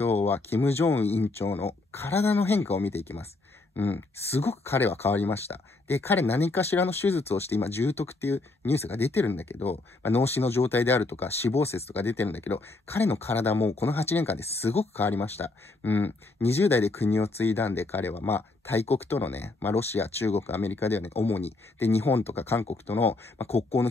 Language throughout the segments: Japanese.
今日はキム・ジョン委員長の体の変化を見ていきます。うん。すごく彼は変わりました。で、彼何かしらの手術をして今重篤っていうニュースが出てるんだけど、まあ、脳死の状態であるとか死亡説とか出てるんだけど、彼の体もこの8年間ですごく変わりました。うん。20代で国を継いだんで彼はまあ大国とのね、まあロシア、中国、アメリカではね、主に、で、日本とか韓国との、まあ、国交の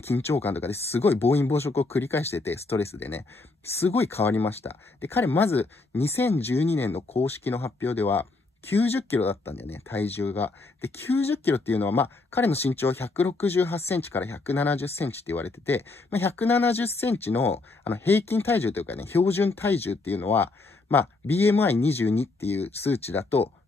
緊張感とかですごい暴飲暴食を繰り返してて、ストレスでね、すごい変わりました。で、彼まず2012年の公式の発表では、90キロだったんだよね、体重が。で、90キロっていうのは、まあ、彼の身長168センチから170センチって言われてて、まあ、170センチの、あの、平均体重というかね、標準体重っていうのは、まあ、BMI22 っていう数値だと、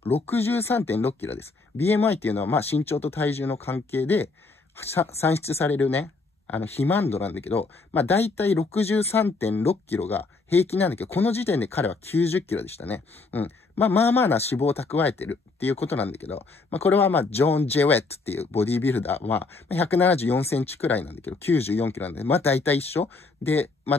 63.6キロです。BMI っていうのは、まあ、身長と体重の関係で、算出されるね、あの、肥満度なんだけど、まあ、だいたい63.6キロが平均なんだけど、この時点で彼は90キロでしたね。うん。まあまあまあな脂肪を蓄えてるっていうことなんだけど、まあこれはまあジョン・ジェウェットっていうボディビルダーは174センチくらいなんだけど、94キロなんで、まあ大体一緒。で、まあ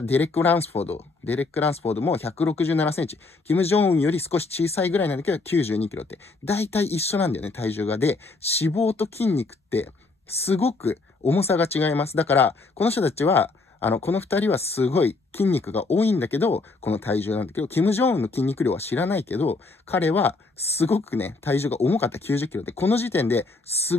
デレック・ランスフォード、デレック・ランスフォードも167センチ。キム・ジョンウンより少し小さいぐらいなんだけど、92キロって、大体一緒なんだよね、体重が。で、脂肪と筋肉って、すごく重さが違います。だから、この人たちは、あの、この二人はすごい筋肉が多いんだけど、この体重なんだけど、キム・ジョンウンの筋肉量は知らないけど、彼はすごくね、体重が重かった90キロで、この時点です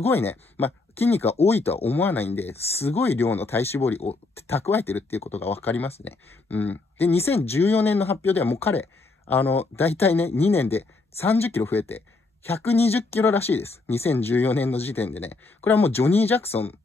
ごいね、ま筋肉が多いとは思わないんで、すごい量の体脂肪量を蓄えてるっていうことがわかりますね。うん。で、2014年の発表ではもう彼、あの、だいたいね、2年で30キロ増えて、120キロらしいです。2014年の時点でね。これはもうジョニー・ジャクソン、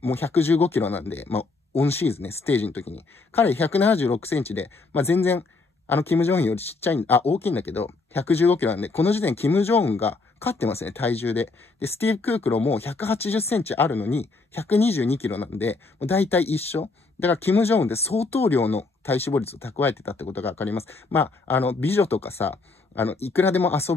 もう115キロなんで、まあ、オンシーズンね、ステージの時に。彼176センチで、まあ、全然、あの、キム・ジョンウンよりちっちゃい、あ、大きいんだけど、115キロなんで、この時点キム・ジョンウンが勝ってますね、体重で。で、スティーブ・クークロも180センチあるのに、122キロなんで、もう大体一緒。だから、キム・ジョンウンで相当量の体脂肪率を蓄えてたってことがわかります。まあ、あの、美女とかさ、あの、いくらでも遊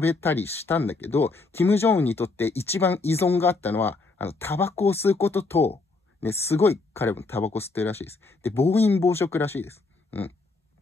べたりしたんだけど、キム・ジョンウンにとって一番依存があったのは、あの、タバコを吸うことと、ね、すごい彼もタバコ吸ってるらしいです。で、暴飲暴食らしいです。うん。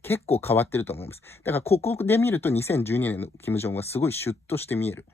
結構変わってると思います。だからここで見ると2012年のキム・ジョンはすごいシュッとして見える。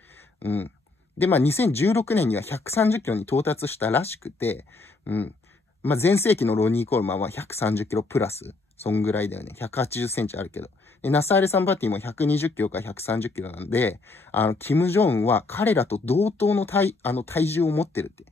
うん。で、まあ2016年には130キロに到達したらしくて、うん。まあ前世紀のロニー・コールマンは130キロプラス。そんぐらいだよね。180センチあるけど。で、ナサール・サンバティも120キロから130キロなんで、あの、キム・ジョンは彼らと同等の体、あの、体重を持ってるって。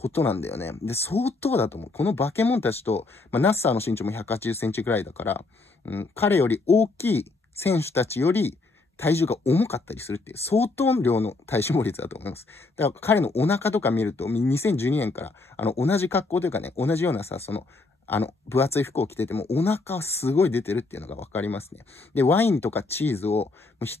ことなんだよね。で、相当だと思う。このバケモンたちと、まあ、ナッサーの身長も180センチぐらいだから、うん、彼より大きい選手たちより体重が重かったりするっていう相当量の体脂肪率だと思います。だから彼のお腹とか見ると、2012年から、あの、同じ格好というかね、同じようなさ、その、あの、分厚い服を着てても、お腹はすごい出てるっていうのがわかりますね。で、ワインとかチーズを、ひ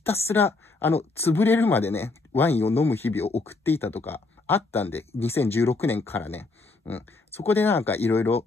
たすら、あの、潰れるまでね、ワインを飲む日々を送っていたとか、あったんで、2016年からね。うん。そこでなんかいろいろ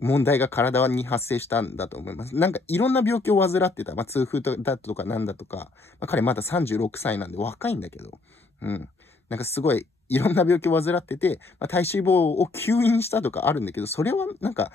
問題が体に発生したんだと思います。なんかいろんな病気を患ってた。まあ、痛風だとかなんだとか。まあ、彼まだ36歳なんで若いんだけど。うん。なんかすごいいろんな病気を患ってて、まあ、体脂肪を吸引したとかあるんだけど、それはなんか、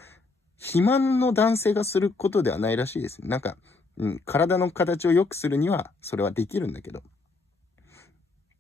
肥満の男性がすることではないらしいですね。なんか、うん、体の形を良くするには、それはできるんだけど。っ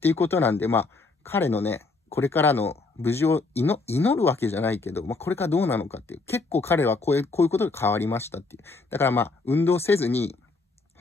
ていうことなんで、まあ、彼のね、これからの無事を祈るわけじゃないけど、まあ、これからどうなのかっていう。結構彼はこういう、こういうことが変わりましたっていう。だからまあ、運動せずに、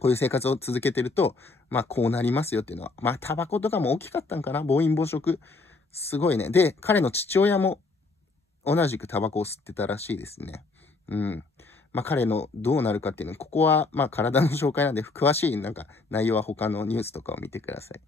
こういう生活を続けてると、まあ、こうなりますよっていうのは。まあ、タバコとかも大きかったんかな？暴飲暴食？すごいね。で、彼の父親も同じくタバコを吸ってたらしいですね。うん。まあ、彼のどうなるかっていうの、ここは、まあ、体の紹介なんで、詳しいなんか内容は他のニュースとかを見てください。